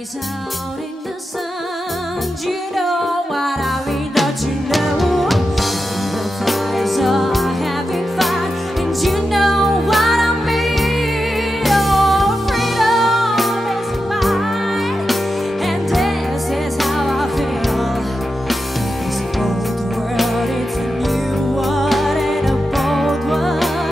out in the sun. You know